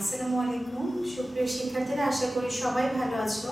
আসসালামু আলাইকুম। সুপ্রিয় শিক্ষার্থীরা, আশা করি সবাই ভালো আছো।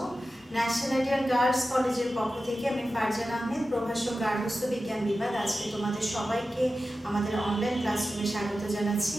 ন্যাশনাল আইডিয়াল গার্লস কলেজের পক্ষ থেকে আমি ফারজান আহমেদ, প্রভাষক গার্হস্থ্য বিজ্ঞান বিভাগ। আজকে তোমাদের সবাইকে আমাদের অনলাইন ক্লাসরুমে স্বাগত জানাচ্ছি।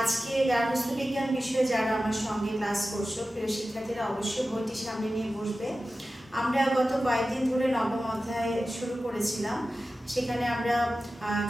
আজকে গার্হস্থ্য বিজ্ঞান বিষয়ে যারা আমার সঙ্গে ক্লাস করছ, প্রিয় শিক্ষার্থীরা, অবশ্যই বইটি সামনে নিয়ে বসবে। আমরা গত কয়েকদিন ধরে নবম অধ্যায় শুরু করেছিলাম। সেখানে আমরা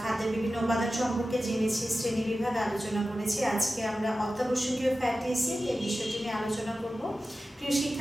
খাদ্যের বিভিন্ন উপাদান সম্পর্কে জেনেছি, শ্রেণি বিভাগ আলোচনা করেছি। আজকে আমরা অত্যাবশ্যকীয় ফ্যাটি অ্যাসিড এই বিষয়টি নিয়ে আলোচনা করব। শিক্ষার্থীরা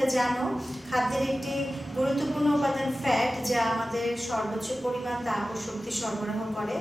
তোমরা জানো, খাদ্যের একটি গুরুত্বপূর্ণ উপাদান ফ্যাট যা আমাদের সর্বোচ্চ পরিমাণ তাপ ও শক্তি সরবরাহ করে।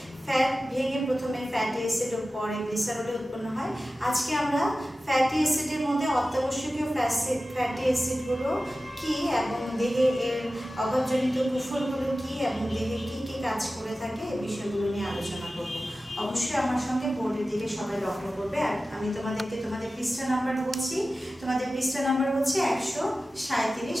ফ্যাট ভেঙে প্রথমে ফ্যাটি অ্যাসিড ও পরে গ্লিসারলে উৎপন্ন হয়। আজকে আমরা ফ্যাটি অ্যাসিডের মধ্যে অত্যাবশ্যকীয় ফ্যাসিড ফ্যাটি অ্যাসিডগুলো কি এবং দেহে এর অভাবজনিত কুফলগুলো কি এবং দেহে কি কি কাজ করে থাকে এই বিষয়গুলো নিয়ে আলোচনা করব। অবশ্যই আমার সঙ্গে বোর্ডের দিকে সবাই লক্ষ্য করবে। আর আমি তোমাদেরকে তোমাদের পৃষ্ঠা নাম্বার বলছি। তোমাদের পৃষ্ঠা নাম্বার হচ্ছে একশো সাঁত্রিশ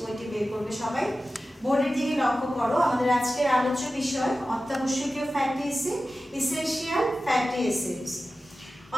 বইটি বের করবে সবাই। বোর্ডের দিকে লক্ষ্য করো। আমাদের আজকের আলোচ্য বিষয়, অত্যাবশ্যকীয় fatty acid essential fatty acids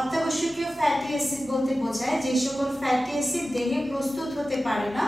অত্যাবশ্যকীয় ফ্যাটি অ্যাসিড বলতে বোঝায় যে সকল ফ্যাটি অ্যাসিড দেহে প্রস্তুত হতে পারে না,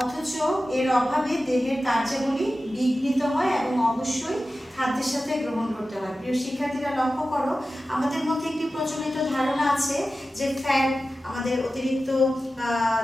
অথচ এর অভাবে দেহের কার্যাবলী বিঘ্নিত হয় এবং অবশ্যই খাদ্যের সাথে গ্রহণ করতে হয়। প্রিয় শিক্ষার্থীরা লক্ষ্য করো আমাদের মধ্যে একটি প্রচলিত ধারণা আছে যে ফ্যাট আমাদের অতিরিক্ত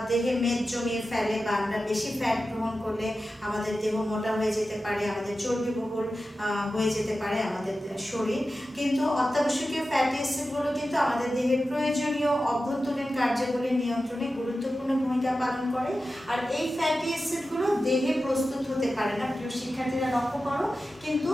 দেহে মেদ জমিয়ে ফেলে বা আমরা বেশি ফ্যাট গ্রহণ করলে আমাদের দেহ মোটা হয়ে যেতে পারে আমাদের চর্বিবহুল আহ, হয়ে যেতে পারে আমাদের শরীর। কিন্তু অত্যাবশ্যকীয় ফ্যাটি অ্যাসিডগুলো কিন্তু আমাদের দেহের প্রয়োজনীয় অভ্যন্তরীণ কার্যাবলী নিয়ন্ত্রণে গুরুত্বপূর্ণ ভূমিকা পালন করে। আর এই ফ্যাটি অ্যাসিডগুলো দেহে প্রস্তুত হতে পারে না। প্রিয় শিক্ষার্থীরা লক্ষ্য করো কিন্তু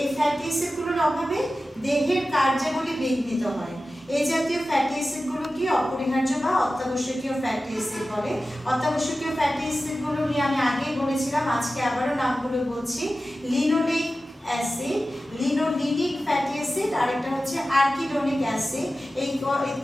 এই ফ্যাটি অ্যাসিডগুলোর অভাবে দেহের কার্যাবলী বিঘ্নিত হয়। এই জাতীয় ফ্যাটি অ্যাসিডগুলো কি অপরিহার্য বা অত্যাবশ্যকীয় ফ্যাটি অ্যাসিড বলে? অত্যাবশ্যকীয় ফ্যাটি অ্যাসিডগুলো নিয়ে আমি আগেই বলেছিলাম, আজকে আবারও নামগুলো বলছি। Linoleic acid linolenic fatty acid আর একটা হচ্ছে আর্কিডোনিক অ্যাসিড এই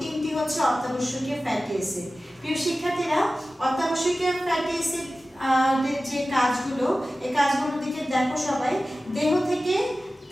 তিনটি হচ্ছে অত্যাবশ্যকীয় ফ্যাটি অ্যাসিড প্রিয় শিক্ষার্থীরা, অত্যাবশ্যকীয় ফ্যাটি অ্যাসিড যে কাজগুলো, এই কাজগুলোর দিকে দেখো সবাই। দেহ থেকে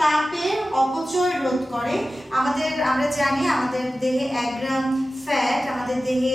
তাপের অপচয় রোধ করে। আমাদের, আমরা জানি আমাদের দেহে এক গ্রাম ফ্যাট আমাদের দেহে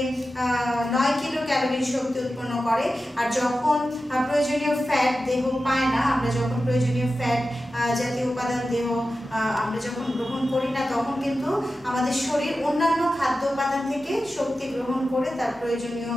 নয় কিলো ক্যালোরি শক্তি উৎপন্ন করে। আর যখন প্রয়োজনীয় ফ্যাট দেহ পায় না, আমরা যখন প্রয়োজনীয় ফ্যাট জাতীয় উপাদান দেহ আমরা যখন গ্রহণ করি না, তখন কিন্তু আমাদের শরীর অন্যান্য খাদ্য উপাদান থেকে শক্তি গ্রহণ করে তার প্রয়োজনীয়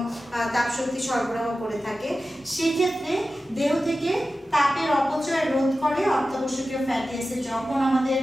তাপশক্তি সরবরাহ করে থাকে। সেক্ষেত্রে দেহ থেকে তাপের অপচয় রোধ করে অত্যাবশ্যকীয় ফ্যাটি অ্যাসিড যখন আমাদের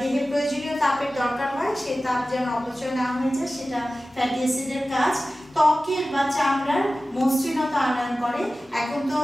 দেহের প্রয়োজনীয় তাপের দরকার হয়, সেই তাপ যেন অপচয় না হয়ে যায়, সেটা ফ্যাটি অ্যাসিডের কাজ। ত্বকের বা চামড়ার মসৃণতা আনয়ন করে। এখন তো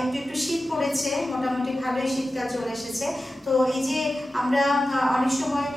একটু একটু শীত পড়েছে, মোটামুটি ভালোই শীতকাল চলে এসেছে। তো এই যে আমরা অনেক সময়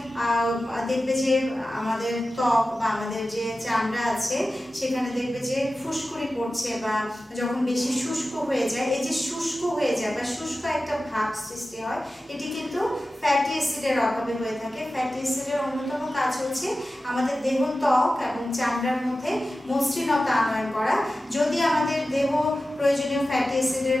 দেখবে যে আমাদের ত্বক বা আমাদের যে চামড়া আছে, সেখানে দেখবে যে ফুসকুড়ি পড়ছে বা যখন বেশি শুষ্ক হয়ে যায়, এই যে শুষ্ক হয়ে যায় বা শুষ্ক একটা ভাব সৃষ্টি হয়, এটি কিন্তু ফ্যাটি অ্যাসিডের অভাবে হয়ে থাকে। ফ্যাটি অ্যাসিডের অন্যতম কাজ হচ্ছে আমাদের দেহ ত্বক এবং চামড়ার মধ্যে মসৃণতা আনয়ন করা। যদি আমাদের দেহ প্রয়োজনীয় ফ্যাটি অ্যাসিডের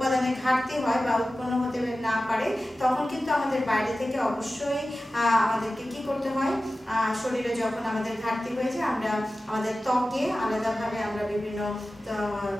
উপাদানের ঘাটতি হয় বা উৎপন্ন হতে না পারে, তখন কিন্তু আমাদের বাইরে থেকে অবশ্যই আমাদেরকে কি করতে হয়? শরীরে যখন আমাদের ঘাটতি হয়ে যায় আমরা আমাদের ত্বকে আলাদাভাবে আমরা বিভিন্ন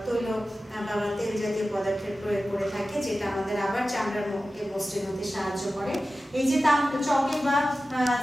তৈল বা তেল জাতীয় পদার্থের প্রয়োগ করে থাকি, যেটা আমাদের আবার চামড়ার মুখকে মসৃণ হতে সাহায্য করে। এই যে তাম চকে বা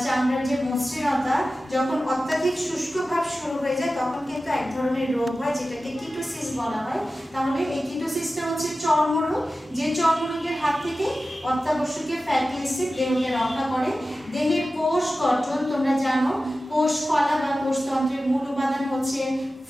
চামড়ার যে মসৃণতা, যখন অত্যাধিক শুষ্ক ভাব শুরু হয়ে যায়, তখন কিন্তু এক ধরনের রোগ হয়, যেটাকে কিটোসিস বলা হয়। তাহলে এই কিটোসিসটা হচ্ছে চর্মরোগ, যে চর্মরোগের হাত থেকে অত্যাবশ্যকীয় ফ্যাটি অ্যাসিড দেহকে রক্ষা করে। দেহের কোষ গঠন, তোমরা জানো, কোষ কলা বা কোষতন্ত্রের মূল উপাদান হচ্ছে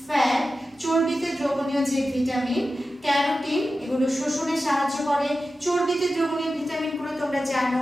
ফ্যাট চর্বিতে দ্রবণীয় যে ভিটামিন ক্যারোটিন এগুলো শোষণে সাহায্য করে। চর্বিতে দ্রবণীয় ভিটামিনগুলো তোমরা জানো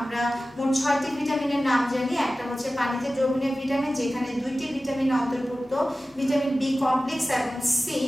আমরা মোট ছয়টি ভিটামিনের নাম জানি। একটা হচ্ছে পানিতে দ্রবণীয় ভিটামিন, যেখানে দুইটি ভিটামিন অন্তর্ভুক্ত, ভিটামিন বি কমপ্লেক্স এবং সি।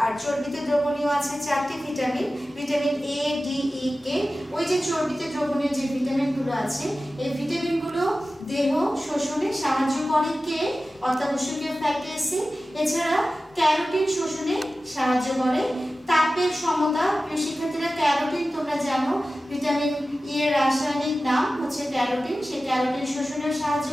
আর চর্বিতে দ্রবণীয় আছে চারটি vitamin vitamin A, D, E, K. ওই যে চর্বিতে দ্রবণীয় যে ভিটামিনগুলো আছে, এই ভিটামিনগুলো দেহ, শোষণে সাহায্য করে কে অত্যাবশ্যকীয় ফ্যাটি অ্যাসিড এছাড়া ক্যারোটিন শোষণে সাহায্য করে। তাপের সমতা শিক্ষার্থীরা ক্যারোটিন তোমরা জানো ভিটামিন ই এর রাসায়নিক নাম হচ্ছে ক্যারোটিন সেই ক্যারোটিন শোষণে সাহায্য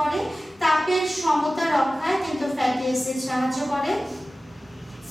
করে। তাপের সমতা রক্ষায় কিন্তু ফ্যাটি অ্যাসিড সাহায্য করে।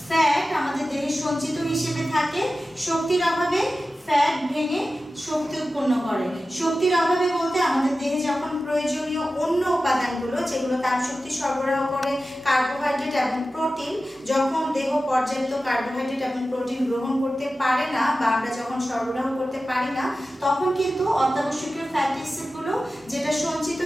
ফ্যাট আমাদের দেহে সঞ্চিত হিসেবে থাকে, শক্তির অভাবে ফ্যাট ভেঙে শক্তি উৎপন্ন করে। শক্তির অভাবে বলতে আমাদের দেহে যখন প্রয়োজনীয় অন্য উপাদানগুলো, যেগুলো তাপ শক্তি সরবরাহ করে কার্বোহাইড্রেট এবং প্রোটিন যখন দেহ পর্যাপ্ত কার্বোহাইড্রেট এবং প্রোটিন গ্রহণ করতে পারে না বা আমরা যখন সরবরাহ করতে পারি না, তখন কিন্তু অত্যাবশ্যকীয় ফ্যাটি অ্যাসিডগুলো যেটা সঞ্চিত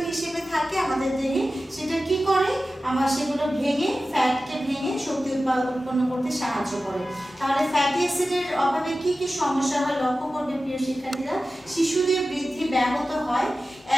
হিসেবে থাকে আমাদের দেহে, সেটা কি করে? আমার সেগুলো ভেঙে ফ্যাটকে ভেঙে শক্তি উৎপাদন উৎপন্ন করতে সাহায্য করে। তাহলে ফ্যাটি অ্যাসিডের অভাবে কি কি সমস্যা হয় লক্ষ্য করবে প্রিয় শিক্ষার্থীরা শিশুদের বৃদ্ধি ব্যাহত হয়।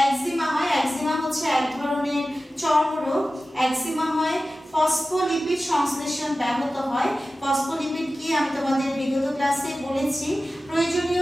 একজিমা হয় একজিমা হচ্ছে এক ধরনের চর্মরোগ। একজিমা হয় ফসফোলিপিড সংশ্লেষণ ব্যাহত হয়। ফসফোলিপিড কি আমি তোমাদের বিগত ক্লাসে বলেছি। প্রয়োজনীয়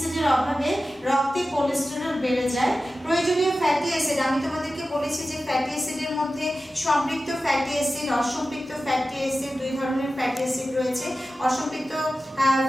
অ্যাসিডের অভাবে রক্তে কোলেস্টেরল বেড়ে যায়। প্রয়োজনীয় ফ্যাটি অ্যাসিড আমি তোমাদেরকে বলেছি যে ফ্যাটি অ্যাসিডের মধ্যে সম্পৃক্ত ফ্যাটি অ্যাসিড অসম্পৃক্ত ফ্যাটি অ্যাসিড দুই ধরনের ফ্যাটি অ্যাসিড রয়েছে। অসম্পৃক্ত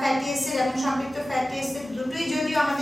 ফ্যাটি অ্যাসিড এবং সম্পৃক্ত ফ্যাটি অ্যাসিড দুটোই যদিও আমাদের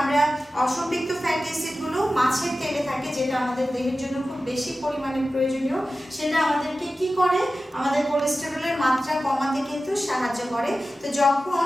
আমরা অসম্পৃক্ত ফ্যাটি অ্যাসিডগুলো মাছের তেলে থাকে, যেটা আমাদের দেহের জন্য খুব বেশি পরিমাণে প্রয়োজনীয়। সেটা আমাদেরকে কি করে? আমাদের কোলেস্টেরলের মাত্রা কমাতে কিন্তু সাহায্য করে। তো যখন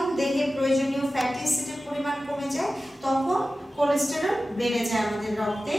প্রয়োজনীয় ফ্যাটি অ্যাসিডের পরিমাণ কমে যায়, তখন কোলেস্টেরল বেড়ে যায় আমাদের রক্তে।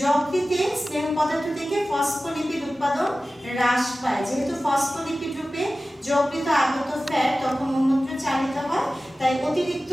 যকৃতে স্নেহ পদার্থ থেকে ফসফোলিপিড উৎপাদন হ্রাস পায়। যেহেতু ফসফোলিপিড রূপে যকৃত আগত ফ্যাট তখন অন্যত্র চালিত হয় তাই অতিরিক্ত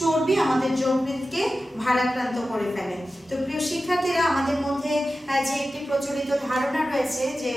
চর্বি আমাদের যকৃতকে ভারাক্রান্ত করে ফেলে। তো প্রিয় শিক্ষার্থীরা আমাদের যে একটি প্রচলিত ধারণা রয়েছে যে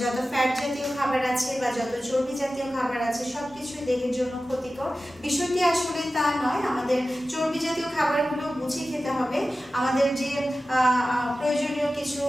যত ফ্যাট জাতীয় খাবার আছে বা যত চর্বি জাতীয় খাবার আছে সব কিছুই দেহের জন্য ক্ষতিকর। বিষয়টি আসলে তা নয়। আমাদের চর্বি জাতীয় খাবারগুলো বুঝে খেতে হবে। আমাদের যে প্রয়োজনীয় কিছু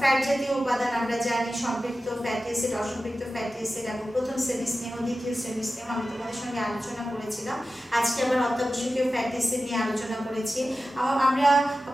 ফ্যাট জাতীয় উপাদান, আমরা জানি সম্পৃক্ত ফ্যাটি অ্যাসিড অসম্পৃক্ত ফ্যাটি অ্যাসিড এবং প্রথম শ্রেণি স্নেহ দ্বিতীয় শ্রেণি স্নেহ আমি তোমাদের সঙ্গে আলোচনা করেছিলাম। আজকে আবার অত্যাবশ্যকীয় ফ্যাটি অ্যাসিড নিয়ে আলোচনা করেছি। আমরা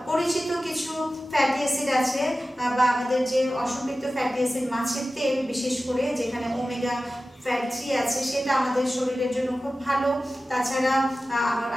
পরিচিত কিছু ফ্যাটি অ্যাসিড আছে বা আমাদের যে অসম্পৃক্ত ফ্যাটি অ্যাসিড মাছের তেল বিশেষ করে যেখানে ওমেগা ফ্যাট আছে, সেটা আমাদের শরীরের জন্য খুব ভালো। তাছাড়া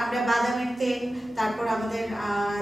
আমরা বাদামের তেল, তারপর আমাদের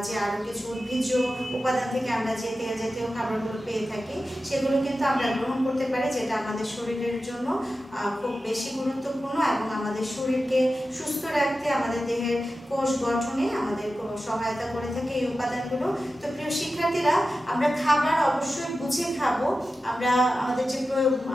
যে আরও কিছু উদ্ভিজ্জ উপাদান থেকে আমরা যে তেল জাতীয় খাবারগুলো পেয়ে থাকি, সেগুলো কিন্তু আমরা গ্রহণ করতে পারি, যেটা আমাদের শরীরের জন্য খুব বেশি গুরুত্বপূর্ণ এবং আমাদের শরীরকে সুস্থ রাখতে, আমাদের দেহের কোষ গঠনে আমাদের সহায়তা করে থাকে এই উপাদানগুলো। তো প্রিয় শিক্ষার্থীরা, আমরা খাবার অবশ্যই বুঝে খাব। আমরা আমাদের যে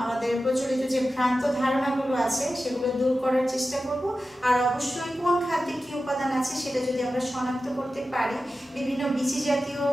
আমাদের প্রচলিত যে ভ্রান্ত ধারণাগুলো আছে, সেগুলো দূর করার চেষ্টা করব। আর অবশ্যই কোন খাদ্যে কি উপাদান আছে সেটা যদি আমরা শনাক্ত করতে পারি, বিভিন্ন বিচি জাতীয়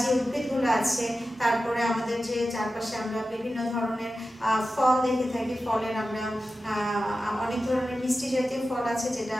যে উদ্ভিদগুলো আছে, তারপরে আমাদের যে চারপাশে আমরা বিভিন্ন ধরনের ফল দেখে থাকি, ফলের আমরা অনেক ধরনের মিষ্টি জাতীয় ফল আছে যেটা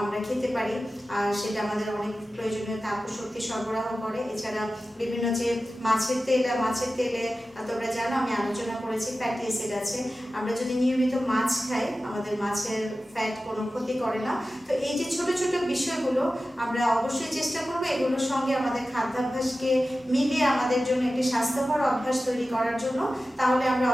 আমরা খেতে পারি আর সেটা আমাদের অনেক প্রয়োজনীয় তাপ শক্তি সরবরাহ করে। এছাড়া বিভিন্ন যে মাছের তেল, মাছের তেলে, তোমরা জানো আমি আলোচনা করেছি ফ্যাটি অ্যাসিড আছে। আমরা যদি নিয়মিত মাছ খাই আমাদের মাছের ফ্যাট কোনো ক্ষতি করে না। তো এই যে ছোট ছোট বিষয়গুলো, আমরা অবশ্যই চেষ্টা করব এগুলোর সঙ্গে আমাদের খাদ্যাভ্যাসকে মিলিয়ে আমাদের জন্য একটি স্বাস্থ্যকর অভ্যাস তৈরি করার জন্য, তাহলে আমরা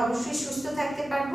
অবশ্যই সুস্থ থাকতে পারব।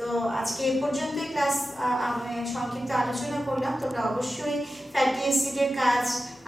তো আজকে এ পর্যন্তই ক্লাস আমি সংক্ষিপ্ত আলোচনা করলাম। তোমরা অবশ্যই ফ্যাটি অ্যাসিডের কাজ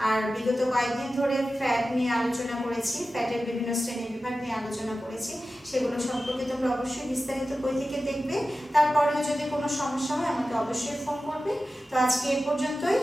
আর বিগত কয়েকদিন ধরে ফ্যাট নিয়ে আলোচনা করেছি ফ্যাটের বিভিন্ন শ্রেণি বিভাগ নিয়ে আলোচনা করেছি, সেগুলো সম্পর্কে তোমরা অবশ্যই বিস্তারিত বই থেকে দেখবে। তারপরেও যদি কোনো সমস্যা হয়, আমাকে অবশ্যই ফোন করবে। তো আজকে এ পর্যন্তই।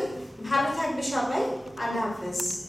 ভালো থাকবে সবাই। আল্লাহ হাফেজ।